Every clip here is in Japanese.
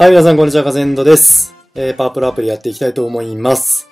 はい、皆さん、こんにちは。カゼンドです。えー、パープロアプリやっていきたいと思います。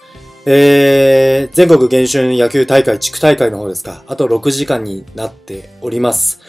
えー、全国原春野球大会、地区大会の方ですか。あと6時間になっております。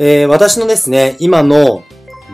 えー、私のですね、今の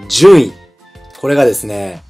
順位。これがですね、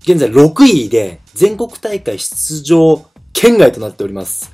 現在6位で全国大会出場圏外となっております。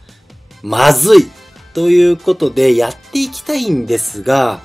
まずいということで、やっていきたいんですが、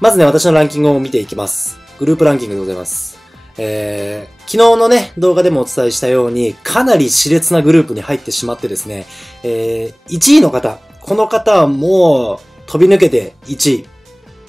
まずね、私のランキングを見ていきます。グループランキングでございます。えー、昨日のね、動画でもお伝えしたように、かなり熾烈なグループに入ってしまってですね、えー、1位の方、この方はもう飛び抜けて1位。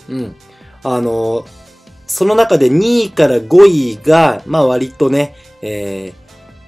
うん。あのーその中で2位から5位が、まあ割とね、え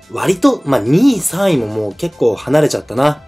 ー、割と、まあ2位、3位ももう結構離れちゃったな。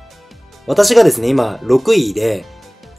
私がですね、今6位で、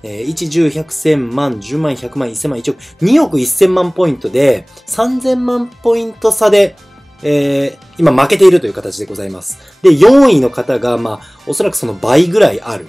えー、1、10、100、千万、10万、100万、1000万、1億、2億1000万ポイントで、3000万ポイント差で、えー、今負けているという形でございます。で、4位の方が、まあ、おそらくその倍ぐらいある。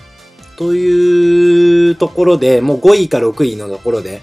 というところで、もう5位か6位のところで、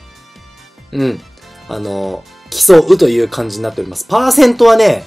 うん、あの、競うという感じになっております。パーセントはね、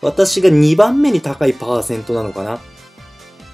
私が2番目に高いパーセントなのかな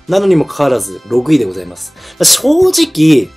なのにもかかわらず6位でございます。ま正直、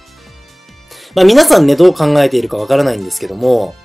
まあ皆さんね、どう考えているかわからないんですけども、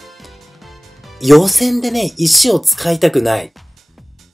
予選でね、石を使いたくない。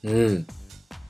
うん。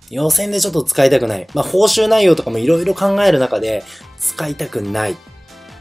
予選でちょっと使いたくない。まあ報酬内容とかもいろいろ考える中で、使いたくない。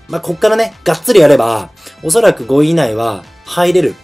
まあこっからね、がっつりやれば、おそらく5位以内は入れる。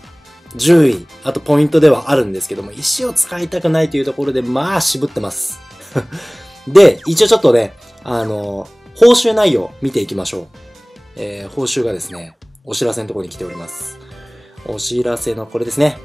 10位、あとポイントではあるんですけども、石を使いたくないというところで、まあ渋ってます。で、一応ちょっとね、あの、報酬内容見ていきましょう。えー、報酬がですね、お知らせのところに来ております。お知らせのこれですね。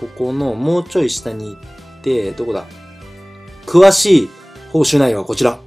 ここのもうちょい下に行って、どこだ？詳しい報酬内容はこちら。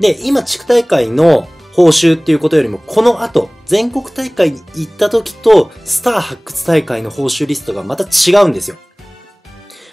で、今地区大会の報酬っていうことよりも、この後、全国大会に行った時と、スター発掘大会の報酬リストがまた違うんですよ。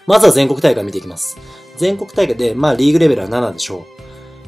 まずは全国大会見ていきます。全国大会で、まあ、リーグレベルは7でしょう。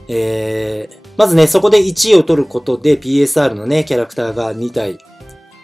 えー、まずね、そこで1位を取ることで PSR のね、キャラクターが2体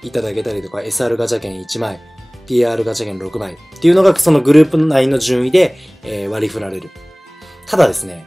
いただけたりとか、SR ガチャ券1枚、PR ガチャ券6枚っていうのがそのグループ内の順位で、えー割り振られる。ただですね、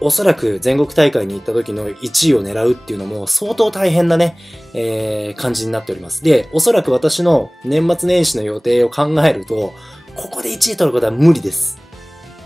おそらく全国大会に行った時の1位を狙うっていうのも相当大変なね、えー感じになっております。で、おそらく私の年末年始の予定を考えると、ここで1位取ることは無理です。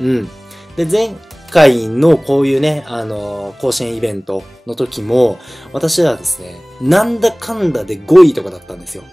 うん。で、前回のこういうね、あのー甲子園イベントの時も、私はですね、なんだかんだで5位とかだったんですよ。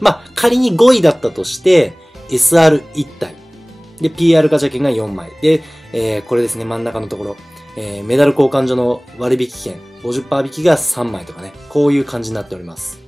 まあ、仮に5位だったとして、SR1 体。で、PR ガチャ券が4枚。で、えーこれですね、真ん中のところ。えーメダル交換所の割引券、50%引きが3枚とかね、こういう感じになっております。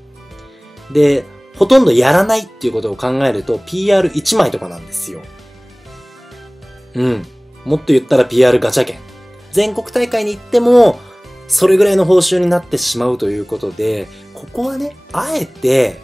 で、ほとんどやらないっていうことを考えると、PR1 枚とかなんですよ。うん。もっと言ったら PR ガチャ券。全国大会に行っても、それぐらいの報酬になってしまうということで、ここはね、あえて、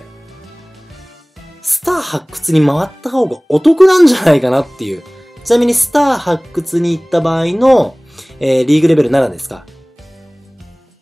スター発掘に回った方がお得なんじゃないかなっていう。ちなみにスター発掘に行った場合の、えーリーグレベル7ですか？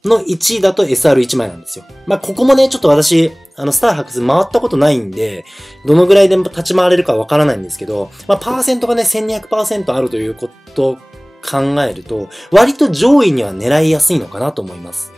の1位だと SR1 枚なんですよ。まあ、ここもね、ちょっと私、あの、スター発掘回ったことないんで、どのぐらいで立ち回れるかわからないんですけど、まあ、パーセントがね、1200%あるということを考えると、割と上位には狙いやすいのかなと思います。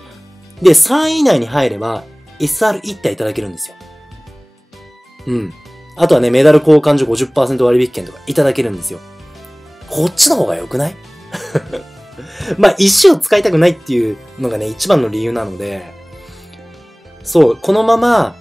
で、3位以内に入れば、SR1 体いただけるんですよ。うん。あとはね、メダル交換所50%割引券とかいただけるんですよ。こっちの方が良くない？まあ、石を使いたくないっていうのがね、一番の理由なので、そう、このまま、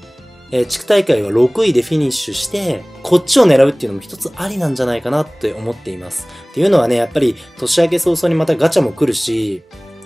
えー地区大会は6位でフィニッシュして、こっちを狙うっていうのも一つありなんじゃないかなって思っています。っていうのはね、やっぱり年明け早々にまたガチャも来るし、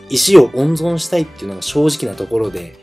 石を温存したいっていうのが正直なところで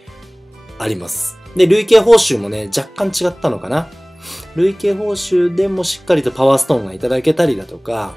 あります。で、累計報酬もね、若干違ったのかな。累計報酬でもしっかりとパワーストーンがいただけたりだとか、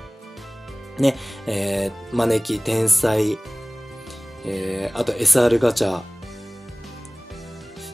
ね、えー、招き、天才、えー、あと SR ガチャ、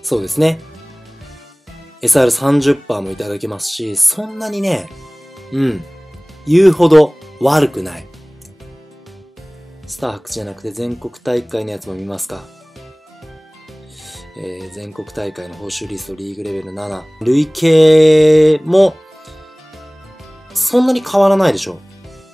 そうですね。SR30% もいただけますし、そんなにね、うん、言うほど悪くない。スター博じゃなくて全国大会のやつも見ますか。えー、全国大会の報酬リストリーグレベル7。累計も、そんなに変わらないでしょ。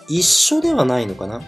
一緒ではないのかな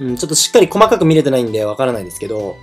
うん、ちょっとしっかり細かく見れてないんでわからないですけど、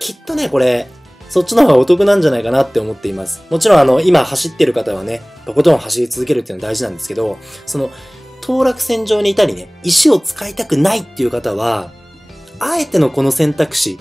きっとね、これ、そっちの方がお得なんじゃないかなって思っています。もちろんあの、今走ってる方はね、とことん走り続けるっていうのは大事なんですけど、その、当落線上にいたりね、石を使いたくないっていう方は、あえてのこの選択肢、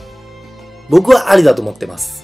僕はありだと思ってます。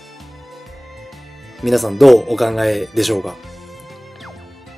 皆さんどうお考えでしょうか？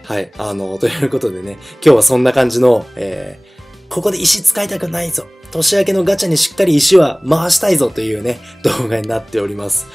はい。あの、ということでね、今日はそんな感じの、えー、ここで石使いたくないぞ。年明けのガチャにしっかり石は回したいぞというね、動画になっております。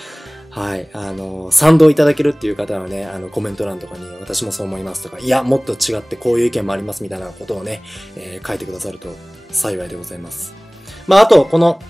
はい。あの、賛同いただけるっていう方はね、あの、コメント欄とかに私もそう思いますとか、いや、もっと違ってこういう意見もありますみたいなことをね、えー、書いてくださると幸いでございます。まあ、あと、この、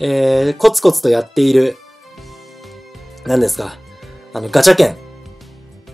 えー、コツコツとやっている、何ですか、あの、ガチャ券。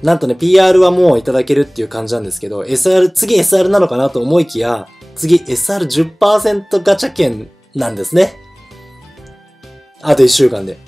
なんとね、PR はもういただけるっていう感じなんですけど、SR、次 SR なのかなと思いきや、次 SR10% ガチャ券なんですね。あと1週間で。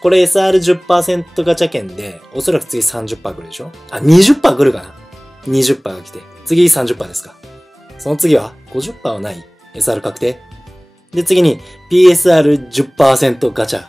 これ SR10% ガチャ券で、おそらく次30%来るでしょ？あ、20%来るかな ?20% が来て。次30%ですか。その次は ?50% はない ?SR 確定で、次に PSR10% ガチャ。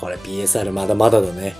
これ PSR まだまだだね。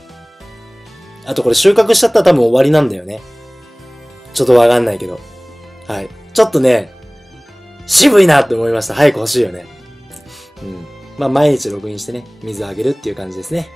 あとこれ収穫しちゃったら多分終わりなんだよね。ちょっとわかんないけど。はい。ちょっとね、渋いなって思いました。早く欲しいよね。うん。まあ、毎日ログインしてね、水あげるっていう感じですね。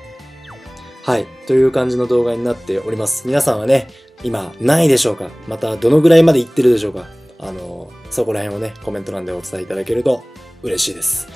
はい。という感じの動画になっております。皆さんはね、今、何位でしょうか？また、どのぐらいまで行ってるでしょうか？あの、そこら辺をね、コメント欄でお伝えいただけると嬉しいです。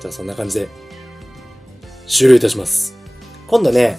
じゃあ、そんな感じで、終了いたします。今度ね、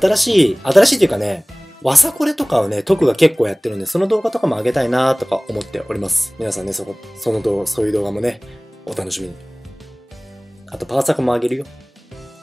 新しい、新しいというかね、わさこれとかをね、徳が結構やってるんで、その動画とかも上げたいなとか思っております。皆さんね、そこ、その動画、そういう動画もね、お楽しみに。あと、パーサコもあげるよ。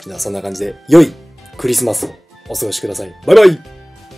じゃあ、そんな感じで、良いクリスマスをお過ごしください。バイバイ